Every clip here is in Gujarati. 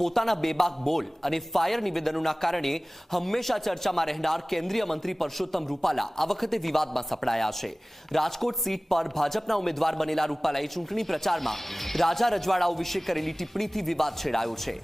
પોતાના બેબાક બોલ અને ફાયર નિવેદનોના કારણે હંમેશા ચર્ચામાં રહેનાર કેન્દ્રીય મંત્રી પરસોત્તમ રૂપાલા આ વખતે વિવાદમાં સપડાયા છે. રાજકોટ સીટ પર ભાજપના ઉમેદવાર બનેલા રૂપાલાએ ચૂંટણી પ્રચારમાં રાજા રજવાડાઓ વિશે કરેલી ટિપ્પણીથી વિવાદ છેડાયો છે.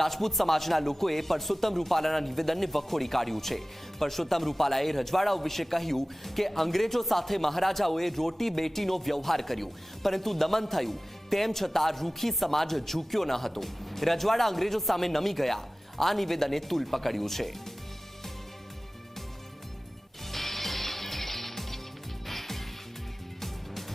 રાજપૂત સમાજના લોકોએ પરસોત્તમ રૂપાલાના નિવેદનને વખોડી કાઢ્યું છે. પરસોત્તમ રૂપાલાએ રજવાડાઓ વિશે કહ્યું કે અંગ્રેજો સાથે મહારાજાઓએ રોટી બેટીનો વ્યવહાર કર્યો, પરંતુ દમન થયું. તેમ છતાં રૂખી સમાજ ઝૂક્યો ન હતો. રજવાડા અંગ્રેજો સામે નમી ગયા. આ નિવેદને તુલ પકડ્યું છે.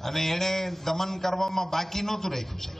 અને એને દમન કરવામાં બાકી નહોતું રાખ્યું છે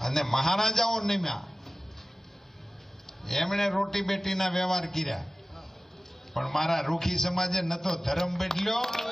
અને મહારાજાઓ નિમ્યા. એમણે રોટી બેટીના વ્યવહાર કર્યા. પણ મારા રૂખી સમાજે ન તો ધર્મ બદલ્યો.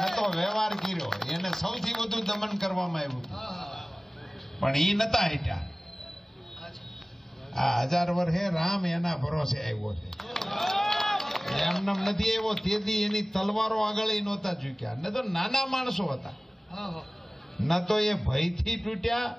ન તો વ્યવહાર કર્યો. એને સૌથી વધુ દમન કરવામાં આવ્યું પણ ઈ નતા હટ્યા. આ હજાર વર્ષે રામ એના ભરોસે આવ્યો છે. એમનેમ નથી આવ્યો, તેથી એની તલવારો આગળ નહોતા ઝૂક્યા. ન તો નાના માણસો હતા. ન તો એ ભયથી તૂટ્યા,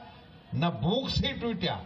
ન ભૂખથી તૂટ્યા.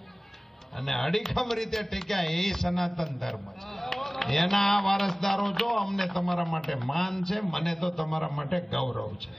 અને અડીખમ રીતે ટેક્યા એ સનાતન ધર્મ છે. એના વારસદારો જો અમને તમારા માટે માન છે મને તો તમારા માટે ગૌરવ છે.